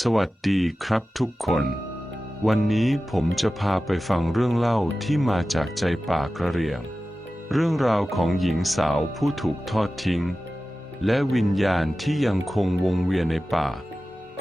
สวัสดีครับทุกคน วันนี้ผมจะพาไปฟังเรื่องเล่าที่มาจากใจป่ากระเรียง เรื่องราวของหญิงสาวผู้ถูกทอดทิ้ง และวิญญาณที่ยังคงวงเวียนในป่า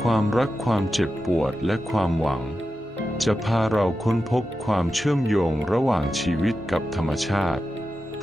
ความรักความเจ็บปวดและความหวัง จะพาเราค้นพบความเชื่อมโยงระหว่างชีวิตกับธรรมชาติ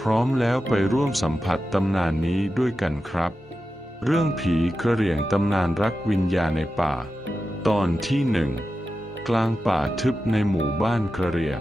พร้อมแล้วไปร่วมสัมผัสตำนานนี้ด้วยกันครับ เรื่องผีกระเหรี่ยงตำนานรักวิญญาณในป่า ตอนที่หนึ่งกลางป่าทึบในหมู่บ้านกระเหรี่ยง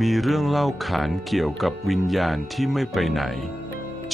มีเรื่องเล่าขานเกี่ยวกับวิญญาณที่ไม่ไปไหน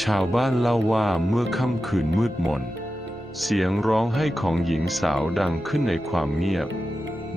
ชาวบ้านเล่าว่าเมื่อค่ำคืนมืดมน เสียงร้องไห้ของหญิงสาวดังขึ้นในความเงียบ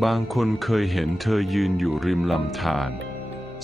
บางคนเคยเห็นเธอยืนอยู่ริมลำธาร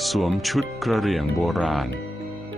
สวมชุดกระเหรี่ยงโบราณ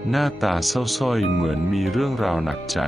หน้าตาเศร้าส้อยเหมือนมีเรื่องราวหนักใจ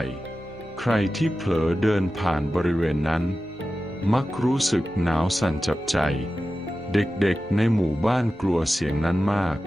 ใครที่เผลอเดินผ่านบริเวณนั้น มักรู้สึกหนาวสั่นจับใจ เด็กๆในหมู่บ้านกลัวเสียงนั้นมาก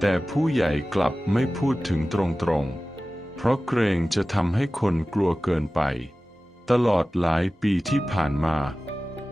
แต่ผู้ใหญ่กลับไม่พูดถึงตรงๆ เพราะเกรงจะทำให้คนกลัวเกินไป ตลอดหลายปีที่ผ่านมา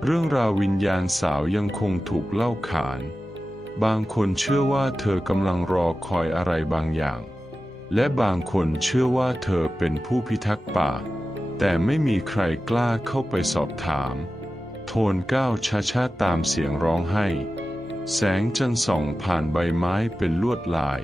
เรื่องราววิญญาณสาวยังคงถูกเล่าขาน บางคนเชื่อว่าเธอกำลังรอคอยอะไรบางอย่างและบางคนเชื่อว่าเธอเป็นผู้พิทักษ์ป่า แต่ไม่มีใครกล้าเข้าไปสอบถาม โทนก้าวช้าๆตามเสียงร้องไห้ แสงจันทร์ส่องผ่านใบไม้เป็นลวดลาย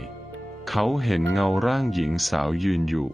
เขาเห็นเงาร่างหญิงสาวยืนอยู่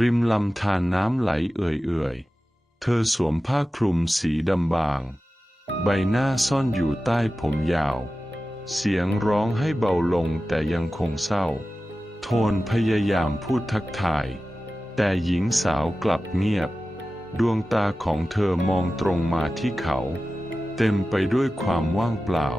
ริมลำธารน้ำไหลเอื่อยๆ เธอสวมผ้าคลุมสีดำบาง ใบหน้าซ่อนอยู่ใต้ผมยาว เสียงร้องให้เบาลงแต่ยังคงเศร้า โทนพยายามพูดทักทาย แต่หญิงสาวกลับเงียบ ดวงตาของเธอมองตรงมาที่เขา เต็มไปด้วยความว่างเปล่า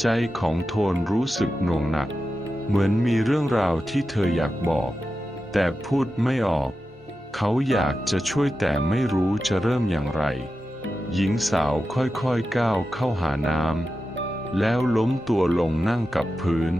ใจของโทนรู้สึกหน่วงหนัก เหมือนมีเรื่องราวที่เธออยากบอก แต่พูดไม่ออก เขาอยากจะช่วยแต่ไม่รู้จะเริ่มอย่างไร หญิงสาวค่อยๆก้าวเข้าหาน้ำแล้วล้มตัวลงนั่งกับพื้น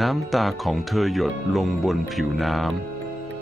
น้ำตาของเธอหยดลงบนผิวน้ำ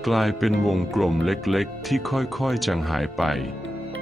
กลายเป็นวงกลมเล็กๆ ที่ค่อยๆจางหายไป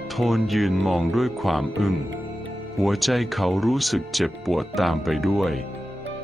โทนยืนมองด้วยความอึ้งหัวใจเขารู้สึกเจ็บปวดตามไปด้วย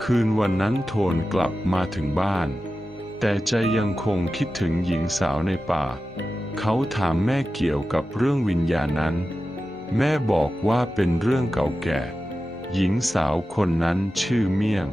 คืนวันนั้นโทนกลับมาถึงบ้าน แต่ใจยังคงคิดถึงหญิงสาวในป่า เขาถามแม่เกี่ยวกับเรื่องวิญญาณนั้น แม่บอกว่าเป็นเรื่องเก่าแก่ หญิงสาวคนนั้นชื่อเมี่ยง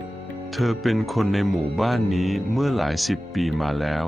เธอเป็นคนในหมู่บ้านนี้เมื่อหลายสิบปีมาแล้ว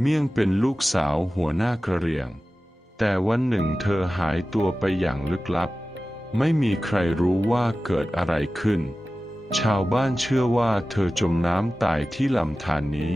เมี่ยงเป็นลูกสาวหัวหน้ากระเรียง แต่วันหนึ่งเธอหายตัวไปอย่างลึกลับ ไม่มีใครรู้ว่าเกิดอะไรขึ้น ชาวบ้านเชื่อว่าเธอจมน้ำตายที่ลำธารนนี้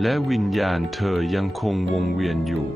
และวิญญาณเธอยังคงวงเวียนอยู่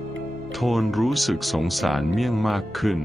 โทนรู้สึกสงสารเมี่ยงมากขึ้น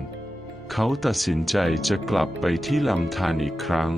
เขาตัดสินใจจะกลับไปที่ลำธารอีกครั้ง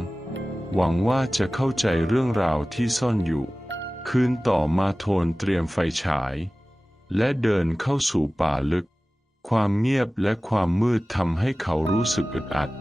หวังว่าจะเข้าใจเรื่องราวที่ซ่อนอยู่ คืนต่อมาโทนเตรียมไฟฉาย และเดินเข้าสู่ป่าลึก ความเงียบและความมืดทำให้เขารู้สึกอึดอัด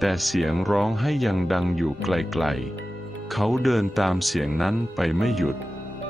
แต่เสียงร้องให้ยังดังอยู่ไกลๆ เขาเดินตามเสียงนั้นไปไม่หยุด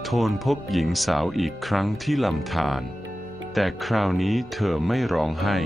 โทนพบหญิงสาวอีกครั้งที่ลำธารแต่คราวนี้เธอไม่ร้องไห้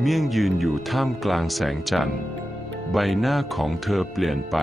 เมี่ยงยืนอยู่ท่ามกลางแสงจันทร์ ใบหน้าของเธอเปลี่ยนไป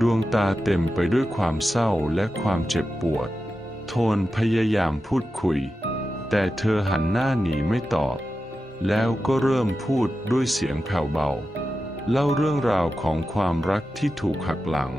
ดวงตาเต็มไปด้วยความเศร้าและความเจ็บปวด โทนพยายามพูดคุย แต่เธอหันหน้าหนีไม่ตอบ แล้วก็เริ่มพูดด้วยเสียงแผ่วเบา เล่าเรื่องราวของความรักที่ถูกหักหลัง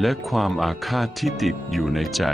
และความอาฆาตที่ติดอยู่ในใจ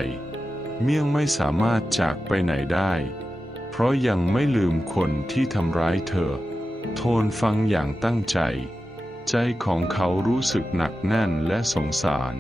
เมี่ยงไม่สามารถจากไปไหนได้ เพราะยังไม่ลืมคนที่ทำร้ายเธอ โทนฟังอย่างตั้งใจ ใจของเขารู้สึกหนักแน่นและสงสาร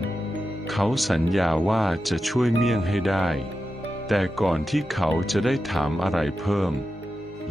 เขาสัญญาว่าจะช่วยเมี่ยงให้ได้ แต่ก่อนที่เขาจะได้ถามอะไรเพิ่ม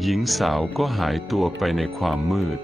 หญิงสาวก็หายตัวไปในความมืด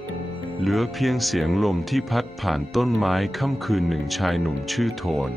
เหลือเพียงเสียงลมที่พัดผ่านต้นไม้ค่ำคืนหนึ่งชายหนุ่มชื่อโทน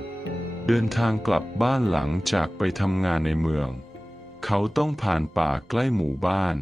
เดินทางกลับบ้านหลังจากไปทำงานในเมือง เขาต้องผ่านป่าใกล้หมู่บ้าน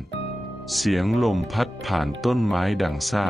เสียงลมพัดผ่านต้นไม้ดังซ่า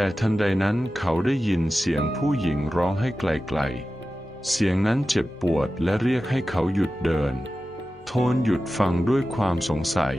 แต่ทันใดนั้นเขาได้ยินเสียงผู้หญิงร้องให้ไกลๆ เสียงนั้นเจ็บปวดและเรียกให้เขาหยุดเดิน โทนหยุดฟังด้วยความสงสัย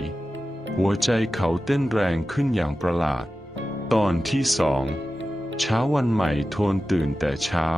หัวใจเขาเต้นแรงขึ้นอย่างประหลาด ตอนที่สองเช้าวันใหม่โทนตื่นแต่เช้า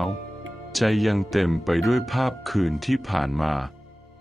ใจยังเต็มไปด้วยภาพคืนที่ผ่านมา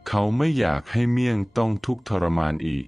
เขาไม่อยากให้เมี่ยงต้องทุกข์ทรมานอีก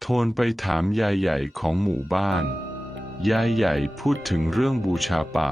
โทนไปถามยายใหญ่ของหมู่บ้าน ยายใหญ่พูดถึงเรื่องบูชาป่า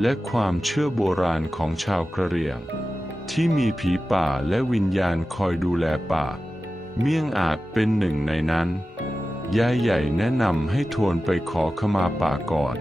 และความเชื่อโบราณของชาวกระเหรี่ยง ที่มีผีป่าและวิญญาณคอยดูแลป่า เมี่ยงอาจเป็นหนึ่งในนั้น ยายใหญ่แนะนำให้โทนไปขอขมาป่าก่อน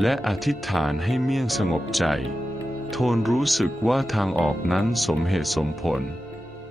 และอธิษฐานให้เมี่ยงสงบใจ โทนรู้สึกว่าทางออกนั้นสมเหตุสมผล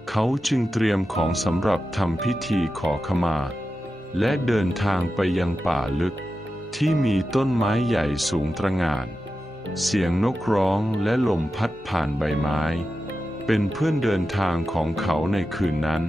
เขาจึงเตรียมของสำหรับทำพิธีขอขมา และเดินทางไปยังป่าลึก ที่มีต้นไม้ใหญ่สูงตระหง่าน เสียงนกร้องและลมพัดผ่านใบไม้ เป็นเพื่อนเดินทางของเขาในคืนนั้น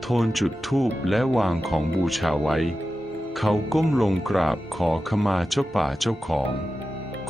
โทนจุดธูปและวางของบูชาไว้ เขาก้มลงกราบขอขมาเจ้าป่าเจ้าของ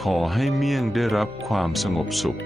ขอให้เมี่ยงได้รับความสงบสุข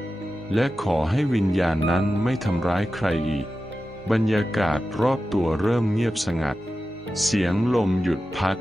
และขอให้วิญญาณนั้นไม่ทำร้ายใครอีก บรรยากาศรอบตัวเริ่มเงียบสงัด เสียงลมหยุดพัด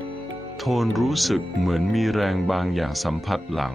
โทนรู้สึกเหมือนมีแรงบางอย่างสัมผัสหลัง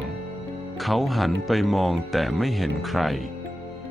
เขาหันไปมองแต่ไม่เห็นใคร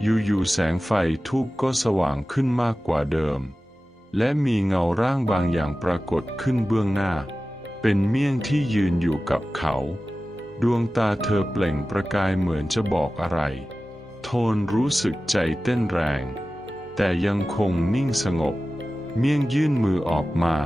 อยู่ๆแสงไฟทูบก็สว่างขึ้นมากกว่าเดิม และมีเงาร่างบางอย่างปรากฏขึ้นเบื้องหน้า เป็นเมี่ยงที่ยืนอยู่กับเขา ดวงตาเธอเปล่งประกายเหมือนจะบอกอะไร โทนรู้สึกใจเต้นแรง แต่ยังคงนิ่งสงบ เมี่ยงยื่นมือออกมา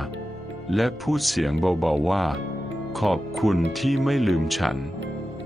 และพูดเสียงเบาๆว่า ขอบคุณที่ไม่ลืมฉัน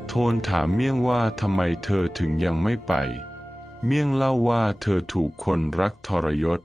โทนถามเมี่ยงว่าทำไมเธอถึงยังไม่ไป เมี่ยงเล่าว่าเธอถูกคนรักทรยศ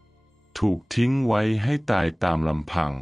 ถูกทิ้งไว้ให้ตายตามลำพัง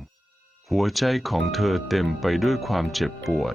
หัวใจของเธอเต็มไปด้วยความเจ็บปวด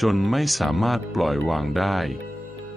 จนไม่สามารถปล่อยวางได้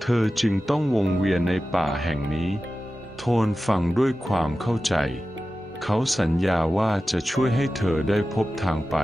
เธอจึงต้องวงเวียนในป่าแห่งนี้ โทนฟังด้วยความเข้าใจ เขาสัญญาว่าจะช่วยให้เธอได้พบทางไป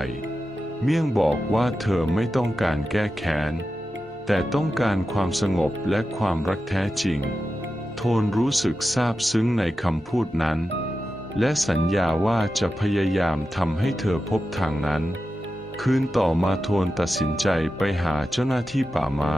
เมี่ยงบอกว่าเธอไม่ต้องการแก้แค้น แต่ต้องการความสงบและความรักแท้จริง โทนรู้สึกซาบซึ้งในคำพูดนั้น และสัญญาว่าจะพยายามทำให้เธอพบทางนั้น คืนต่อมาโทนตัดสินใจไปหาเจ้าหน้าที่ป่าไม้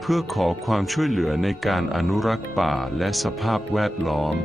เพื่อขอความช่วยเหลือในการอนุรักษ์ป่าและสภาพแวดล้อม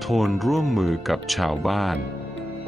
โทนร่วมมือกับชาวบ้าน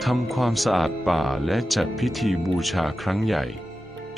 ทำความสะอาดป่าและจัดพิธีบูชาครั้งใหญ่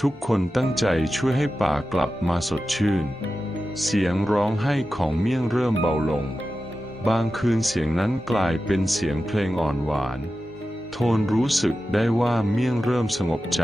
ทุกคนตั้งใจช่วยให้ป่ากลับมาสดชื่น เสียงร้องไห้ของเมี่ยงเริ่มเบาลง บางคืนเสียงนั้นกลายเป็นเสียงเพลงอ่อนหวาน โทนรู้สึกได้ว่าเมี่ยงเริ่มสงบใจ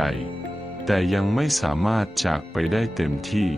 แต่ยังไม่สามารถจากไปได้เต็มที่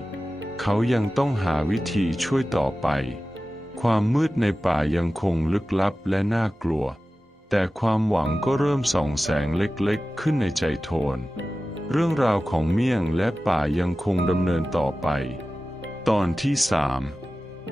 เขายังต้องหาวิธีช่วยต่อไป ความมืดในป่ายังคงลึกลับและน่ากลัว แต่ความหวังก็เริ่มส่องแสงเล็กๆ ขึ้นในใจโทน เรื่องราวของเมี่ยงและป่ายังคงดำเนินต่อไป ตอนที่สาม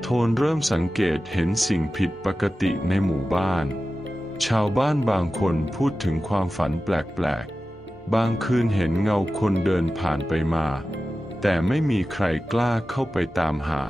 โทนเริ่มสังเกตเห็นสิ่งผิดปกติในหมู่บ้าน ชาวบ้านบางคนพูดถึงความฝันแปลกๆ บางคืนเห็นเงาคนเดินผ่านไปมา แต่ไม่มีใครกล้าเข้าไปตามหา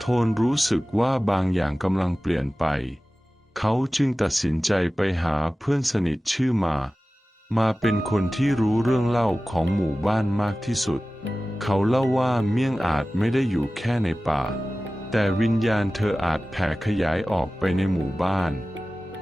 โทนรู้สึกว่าบางอย่างกำลังเปลี่ยนไป เขาจึงตัดสินใจไปหาเพื่อนสนิทชื่อมา มาเป็นคนที่รู้เรื่องเล่าของหมู่บ้านมากที่สุด เขาเล่าว่าเมี่ยงอาจไม่ได้อยู่แค่ในป่า แต่วิญญาณเธออาจแผ่ขยายออกไปในหมู่บ้าน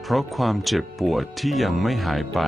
เพราะความเจ็บปวดที่ยังไม่หายไป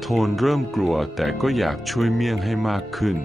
โทนเริ่มกลัวแต่ก็อยากช่วยเมี่ยงให้มากขึ้น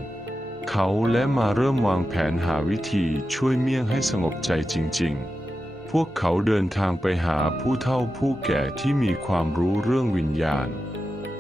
เขาและมาเริ่มวางแผนหาวิธีช่วยเมี่ยงให้สงบใจจริง ๆ พวกเขาเดินทางไปหาผู้เฒ่าผู้แก่ที่มีความรู้เรื่องวิญญาณ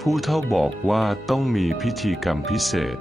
ผู้เฒ่าบอกว่าต้องมีพิธีกรรมพิเศษ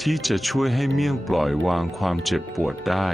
ที่จะช่วยให้เมี่ยงปล่อยวางความเจ็บปวดได้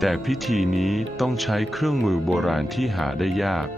แต่พิธีนี้ต้องใช้เครื่องมือโบราณที่หาได้ยาก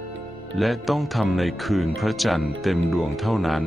และต้องทำในคืนพระจันทร์เต็มดวงเท่านั้น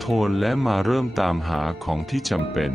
โทนและมาเริ่มตามหาของที่จำเป็น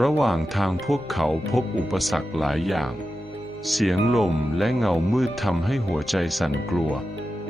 ระหว่างทางพวกเขาพบอุปสรรคหลายอย่าง เสียงลมและเงามืดทำให้หัวใจสั่นกลัว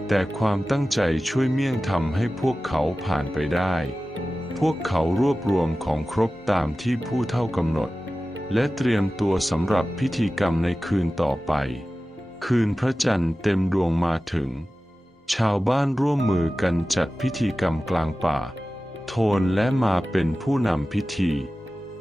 แต่ความตั้งใจช่วยเมี่ยงทำให้พวกเขาผ่านไปได้ พวกเขารวบรวมของครบตามที่ผู้เท่ากำหนด และเตรียมตัวสำหรับพิธีกรรมในคืนต่อไป คืนพระจันทร์เต็มดวงมาถึง ชาวบ้านร่วมมือกันจัดพิธีกรรมกลางป่า โทนและมาเป็นผู้นำพิธี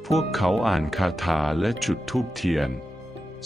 พวกเขาอ่านคาถาและจุดธูปเทียน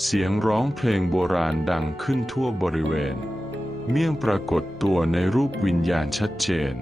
เสียงร้องเพลงโบราณดังขึ้นทั่วบริเวณ เมี่ยงปรากฏตัวในรูปวิญญาณชัดเจน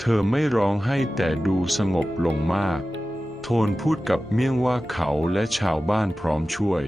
เธอไม่ร้องให้แต่ดูสงบลงมาก โทนพูดกับเมี่ยงว่าเขาและชาวบ้านพร้อมช่วย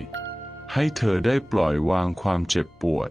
ให้เธอได้ปล่อยวางความเจ็บปวด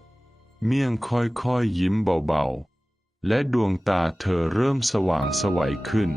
เมี่ยงค่อยๆยิ้มเบาๆ และดวงตาเธอเริ่มสว่างสวัยขึ้น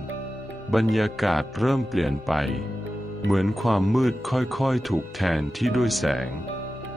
บรรยากาศเริ่มเปลี่ยนไป เหมือนความมืดค่อยๆ ถูกแทนที่ด้วยแสง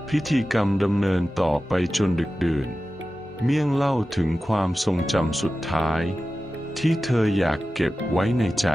พิธีกรรมดำเนินต่อไปจนดึกดื่น เมี่ยงเล่าถึงความทรงจำสุดท้าย ที่เธออยากเก็บไว้ในใจ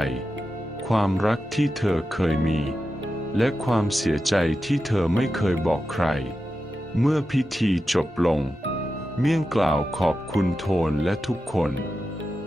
ความรักที่เธอเคยมี และความเสียใจที่เธอไม่เคยบอกใคร เมื่อพิธีจบลง เมี่ยงกล่าวขอบคุณโทนและทุกคน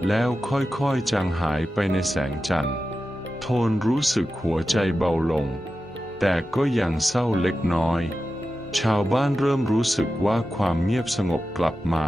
แล้วค่อยๆจางหายไปในแสงจันทร์ โทนรู้สึกหัวใจเบาลง แต่ก็ยังเศร้าเล็กน้อย ชาวบ้านเริ่มรู้สึกว่าความเงียบสงบกลับมา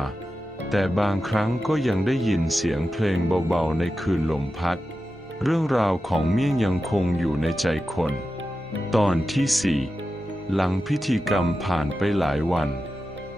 แต่บางครั้งก็ยังได้ยินเสียงเพลงเบาๆในคืนลมพัด เรื่องราวของเมี่ยงยังคงอยู่ในใจคน ตอนที่สี่หลังพิธีกรรมผ่านไปหลายวัน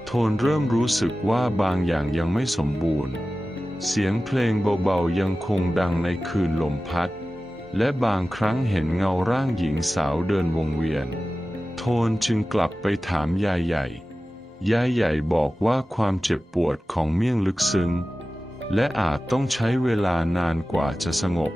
โทนเริ่มรู้สึกว่าบางอย่างยังไม่สมบูรณ์ เสียงเพลงเบาๆยังคงดังในคืนลมพัด และบางครั้งเห็นเงาร่างหญิงสาวเดินวงเวียน โทนจึงกลับไปถามยายใหญ่ ยายใหญ่บอกว่าความเจ็บปวดของเมี่ยงลึกซึ้ง และอาจต้องใช้เวลานานกว่าจะสงบ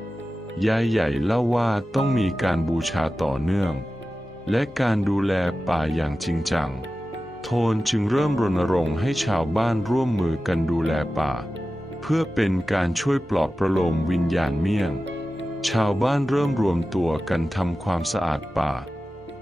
ยายใหญ่เล่าว่าต้องมีการบูชาต่อเนื่อง และการดูแลป่าอย่างจริงจัง โทนจึงเริ่มรณรงค์ให้ชาวบ้านร่วมมือกันดูแลป่า เพื่อเป็นการช่วยปลอบประโลมวิญญาณเมี่ยง ชาวบ้านเริ่มรวมตัวกันทำความสะอาดป่า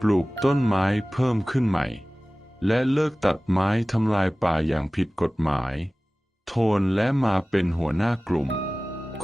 ปลูกต้นไม้เพิ่มขึ้นใหม่ และเลิกตัดไม้ทำลายป่าอย่างผิดกฎหมาย โทนและมาเป็นหัวหน้ากลุ่ม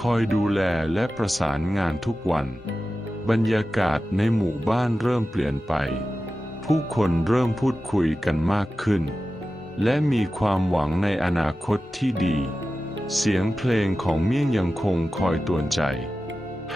คอยดูแลและประสานงานทุกวัน บรรยากาศในหมู่บ้านเริ่มเปลี่ยนไป ผู้คนเริ่มพูดคุยกันมากขึ้น และมีความหวังในอนาคตที่ดี เสียงเพลงของเมี่ยงยังคงคอยตวนใจ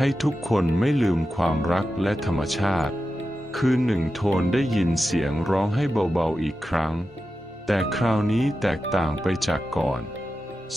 ให้ทุกคนไม่ลืมความรักและธรรมชาติ คืนหนึ่งโทนได้ยินเสียงร้องให้เบาๆอีกครั้ง แต่คราวนี้แตกต่างไปจากก่อน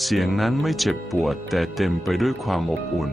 เสียงนั้นไม่เจ็บปวดแต่เต็มไปด้วยความอบอุ่น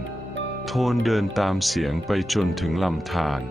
โทนเดินตามเสียงไปจนถึงลำธาร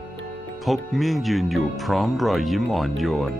พบเมี่ยงยืนอยู่พร้อมรอยยิ้มอ่อนโยน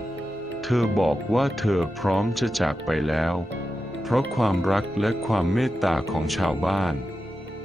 เธอบอกว่าเธอพร้อมจะจากไปแล้ว เพราะความรักและความเมตตาของชาวบ้าน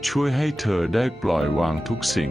ช่วยให้เธอได้ปล่อยวางทุกสิ่ง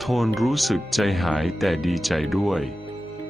โทนรู้สึกใจหายแต่ดีใจด้วย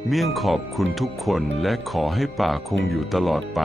เมี่ยงขอบคุณทุกคนและขอให้ป่าคงอยู่ตลอดไป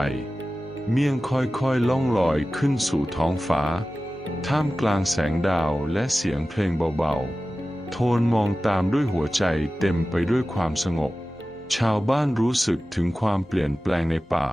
เมี่ยงค่อยๆล่องลอยขึ้นสู่ท้องฟ้า ท่ามกลางแสงดาวและเสียงเพลงเบาๆ โทนมองตามด้วยหัวใจเต็มไปด้วยความสงบ ชาวบ้านรู้สึกถึงความเปลี่ยนแปลงในป่า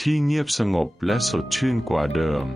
ที่เงียบสงบและสดชื่นกว่าเดิม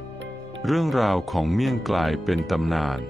เรื่องราวของเมี่ยงกลายเป็นตำนาน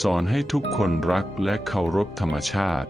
สอนให้ทุกคนรักและเคารพธรรมชาติ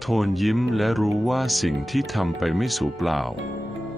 โทนยิ้มและรู้ว่าสิ่งที่ทำไปไม่สูญเปล่า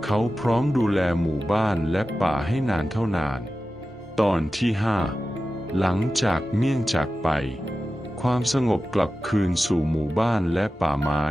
เขาพร้อมดูแลหมู่บ้านและป่าให้นานเท่านาน ตอนที่ห้าหลังจากเมี่ยงจากไป ความสงบกลับคืนสู่หมู่บ้านและป่าไม้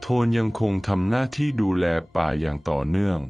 โทนยังคงทำหน้าที่ดูแลป่าอย่างต่อเนื่อง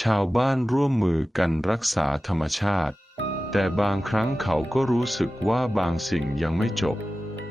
ชาวบ้านร่วมมือกันรักษาธรรมชาติ แต่บางครั้งเขาก็รู้สึกว่าบางสิ่งยังไม่จบ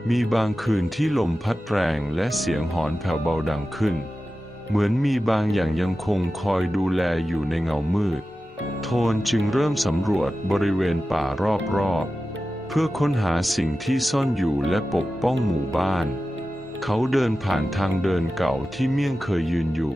มีบางคืนที่ลมพัดแรงและเสียงหอนแผ่วเบาดังขึ้น เหมือนมีบางอย่างยังคงคอยดูแลอยู่ในเงามืด โทนจึงเริ่มสำรวจบริเวณป่ารอบๆ เพื่อค้นหาสิ่งที่ซ่อนอยู่และปกป้องหมู่บ้าน เขาเดินผ่านทางเดินเก่าที่เมี่ยงเคยยืนอยู่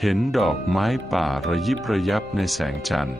เห็นดอกไม้ป่าระยิบระยับในแสงจันทร์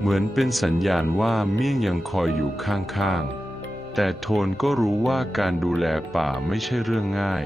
เหมือนเป็นสัญญาณว่าเมี่ยงยังคอยอยู่ข้างๆ แต่โทนก็รู้ว่าการดูแลป่าไม่ใช่เรื่องง่าย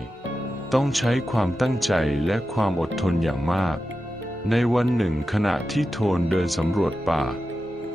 ต้องใช้ความตั้งใจและความอดทนอย่างมาก ในวันหนึ่งขณะที่โทนเดินสำรวจป่า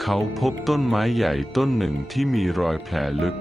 เขาพบต้นไม้ใหญ่ต้นหนึ่งที่มีรอยแผลลึก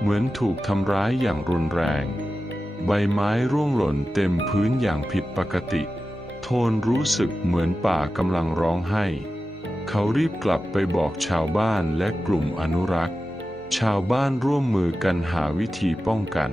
เหมือนถูกทำร้ายอย่างรุนแรง ใบไม้ร่วงหล่นเต็มพื้นอย่างผิดปกติ โทนรู้สึกเหมือนป่ากำลังร้องไห้ เขารีบกลับไปบอกชาวบ้านและกลุ่มอนุรักษ์ ชาวบ้านร่วมมือกันหาวิธีป้องกัน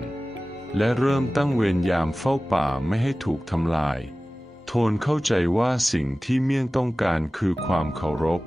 และเริ่มตั้งเวรยามเฝ้าป่าไม่ให้ถูกทำลาย โทนเข้าใจว่าสิ่งที่เมี่ยงต้องการคือความเคารพ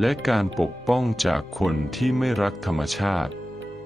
และการปกป้องจากคนที่ไม่รักธรรมชาติ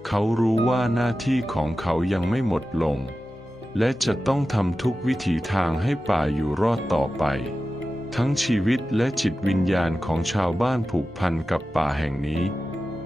เขารู้ว่าหน้าที่ของเขายังไม่หมดลง และจะต้องทำทุกวิถีทางให้ป่าอยู่รอดต่อไป ทั้งชีวิตและจิตวิญญาณของชาวบ้านผูกพันกับป่าแห่งนี้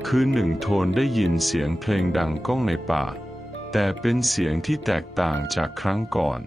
คือหนึ่งโทนได้ยินเสียงเพลงดังก้องในป่า แต่เป็นเสียงที่แตกต่างจากครั้งก่อน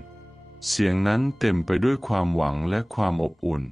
เสียงนั้นเต็มไปด้วยความหวังและความอบอุ่น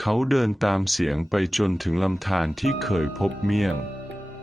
เขาเดินตามเสียงไปจนถึงลำธารที่เคยพบเมี่ยง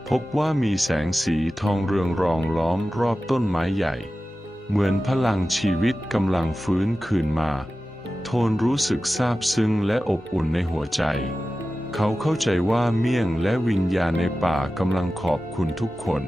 พบว่ามีแสงสีทองเรืองรองล้อมรอบต้นไม้ใหญ่ เหมือนพลังชีวิตกำลังฟื้นคืนมา โทนรู้สึกซาบซึ้งและอบอุ่นในหัวใจ เขาเข้าใจว่าเมี่ยงและวิญญาณในป่ากำลังขอบคุณทุกคน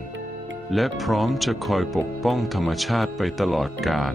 และพร้อมจะคอยปกป้องธรรมชาติไปตลอดกาล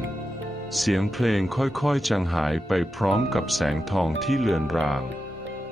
เสียงเพลงค่อยๆจางหายไปพร้อมกับแสงทองที่เลือนราง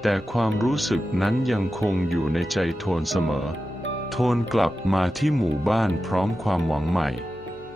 แต่ความรู้สึกนั้นยังคงอยู่ในใจโทนเสมอ โทนกลับมาที่หมู่บ้านพร้อมความหวังใหม่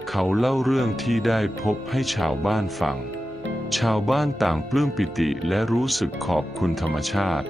เขาเล่าเรื่องที่ได้พบให้ชาวบ้านฟัง ชาวบ้านต่างปลื้มปิติและรู้สึกขอบคุณธรรมชาติ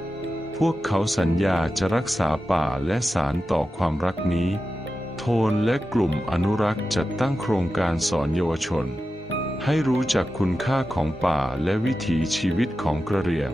พวกเขาสัญญาจะรักษาป่าและสารต่อความรักนี้ โทนและกลุ่มอนุรักษ์จัดตั้งโครงการสอนเยาวชน ให้รู้จักคุณค่าของป่าและวิถีชีวิตของกระเรียง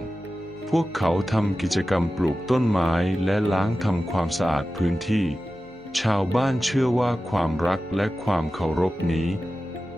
พวกเขาทำกิจกรรมปลูกต้นไม้และล้างทำความสะอาดพื้นที่ ชาวบ้านเชื่อว่าความรักและความเคารพนี้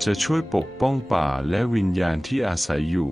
จะช่วยปกป้องป่าและวิญญาณที่อาศัยอยู่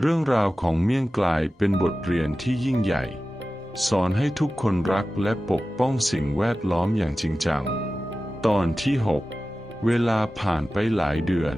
เรื่องราวของเมี่ยงกลายเป็นบทเรียนที่ยิ่งใหญ่ สอนให้ทุกคนรักและปกป้องสิ่งแวดล้อมอย่างจริงจัง ตอนที่ 6 เวลาผ่านไปหลายเดือน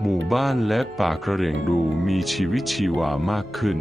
หมู่บ้านและป่ากระเหรี่ยงดูมีชีวิตชีวามากขึ้น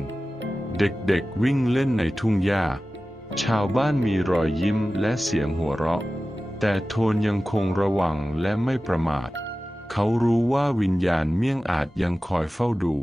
เด็กๆวิ่งเล่นในทุ่งหญ้า ชาวบ้านมีรอยยิ้มและเสียงหัวเราะ แต่โทนยังคงระวังและไม่ประมาท เขารู้ว่าวิญญาณเมี่ยงอาจยังคอยเฝ้าดู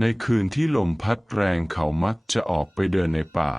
ในคืนที่ลมพัดแรงเขามักจะออกไปเดินในป่า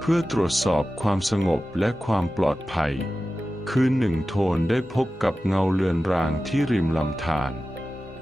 เพื่อตรวจสอบความสงบและความปลอดภัย คืนหนึ่งโทนได้พบกับเงาเลือนรางที่ริมลำธาร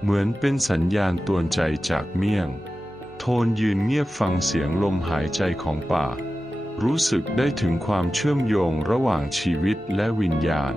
เหมือนเป็นสัญญาณตือนใจจากเมี่ยง โทนยืนเงียบฟังเสียงลมหายใจของป่า รู้สึกได้ถึงความเชื่อมโยงระหว่างชีวิตและวิญญาณ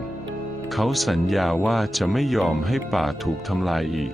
เขาสัญญาว่าจะไม่ยอมให้ป่าถูกทำลายอีก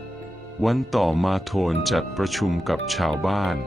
วันต่อมาโทนจัดประชุมกับชาวบ้าน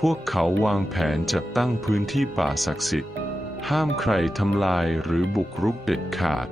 พวกเขาวางแผนจัดตั้งพื้นที่ป่าศักดิ์สิทธิ์ ห้ามใครทำลายหรือบุกรุกเด็ดขาด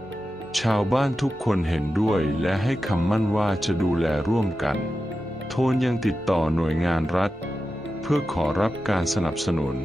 ชาวบ้านทุกคนเห็นด้วยและให้คำมั่นว่าจะดูแลร่วมกัน โทนยังติดต่อหน่วยงานรัฐ เพื่อขอรับการสนับสนุน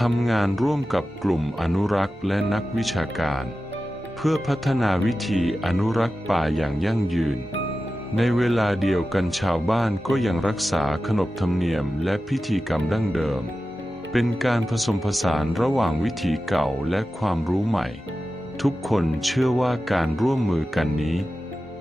ทำงานร่วมกับกลุ่มอนุรักษ์และนักวิชาการ เพื่อพัฒนาวิธีอนุรักษ์ป่าอย่างยั่งยืน ในเวลาเดียวกันชาวบ้านก็ยังรักษาขนบธรรมเนียมและพิธีกรรมดั้งเดิม เป็นการผสมผสานระหว่างวิถีเก่าและความรู้ใหม่ ทุกคนเชื่อว่าการร่วมมือกันนี้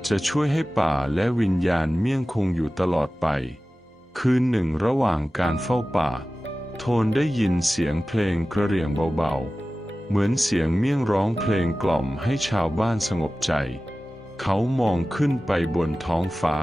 จะช่วยให้ป่าและวิญญาณเมี่ยงคงอยู่ตลอดไป คืนหนึ่งระหว่างการเฝ้าป่า โทนได้ยินเสียงเพลงกระเรียงเบาๆ เหมือนเสียงเมี่ยงร้องเพลงกล่อมให้ชาวบ้านสงบใจ เขามองขึ้นไปบนท้องฟ้า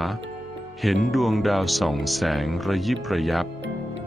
เห็นดวงดาวส่องแสงระยิบระยับ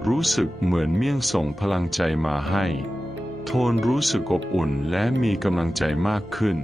รู้สึกเหมือนเมี่ยงส่งพลังใจมาให้ โทนรู้สึกอบอุ่นและมีกำลังใจมากขึ้น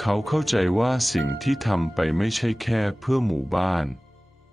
เขาเข้าใจว่าสิ่งที่ทำไปไม่ใช่แค่เพื่อหมู่บ้าน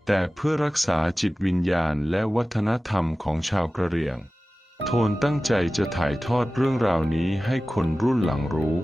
แต่เพื่อรักษาจิตวิญญาณและวัฒนธรรมของชาวกระเหรี่ยง โทนตั้งใจจะถ่ายทอดเรื่องราวนี้ให้คนรุ่นหลังรู้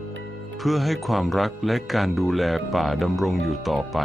เพื่อให้ความรักและการดูแลป่าดำรงอยู่ต่อไป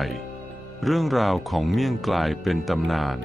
เรื่องราวของเมี่ยงกลายเป็นตำนาน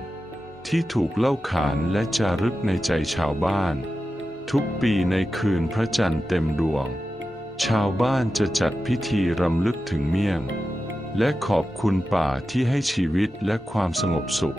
ที่ถูกเล่าขานและจารึกในใจชาวบ้าน ทุกปีในคืนพระจันทร์เต็มดวง ชาวบ้านจะจัดพิธีรำลึกถึงเมี่ยง และขอบคุณป่าที่ให้ชีวิตและความสงบสุข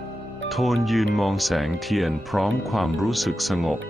โทนยืนมองแสงเทียนพร้อมความรู้สึกสงบ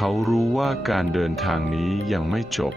เขารู้ว่าการเดินทางนี้ยังไม่จบ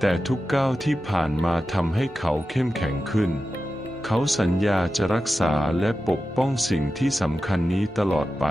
แต่ทุกก้าวที่ผ่านมาทำให้เขาเข้มแข็งขึ้น เขาสัญญาจะรักษาและปกป้องสิ่งที่สำคัญนี้ตลอดไป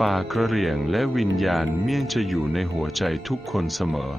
ป่ากระเรียงและวิญญาณเมี่ยงจะอยู่ในหัวใจทุกคนเสมอ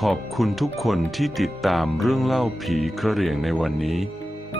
ขอบคุณทุกคนที่ติดตามเรื่องเล่าผีกระเรียงในวันนี้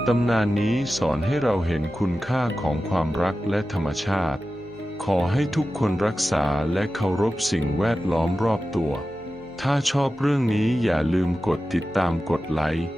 ตำนานนี้สอนให้เราเห็นคุณค่าของความรักและธรรมชาติ ขอให้ทุกคนรักษาและเคารพสิ่งแวดล้อมรอบตัว ถ้าชอบเรื่องนี้อย่าลืมกดติดตามกดไลค์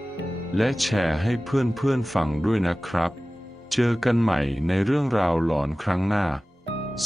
และแชร์ให้เพื่อนๆฟังด้วยนะครับ เจอกันใหม่ในเรื่องราวหลอนครั้งหน้า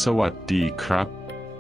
สวัสดีครับ